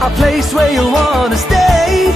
A place where you'll wanna stay.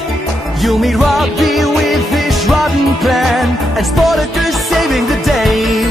You'll meet Robbie with his rotten plan And Sportacus saving the day.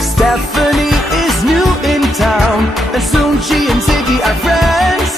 Stephanie is new in town And soon she and Ziggy are friends.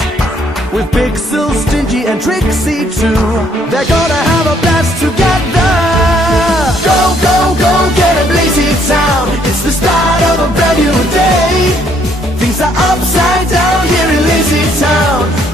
With Pixel, Stingy and Trixie too. They're gonna have a blast together.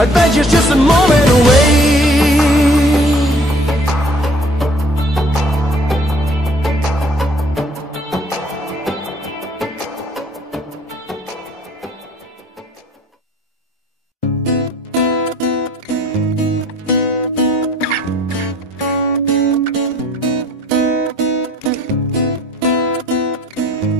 I bet you're just a moment away.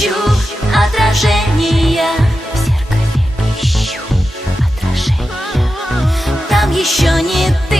ищу отражения В зеркале ищу отражения Там еще не ты.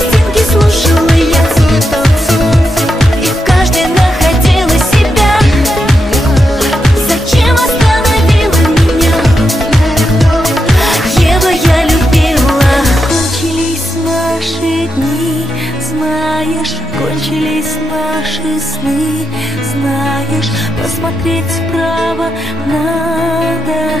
кончились наши сны. Знаешь, посмотреть вправо надо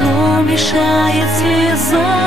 Но мешает слеза.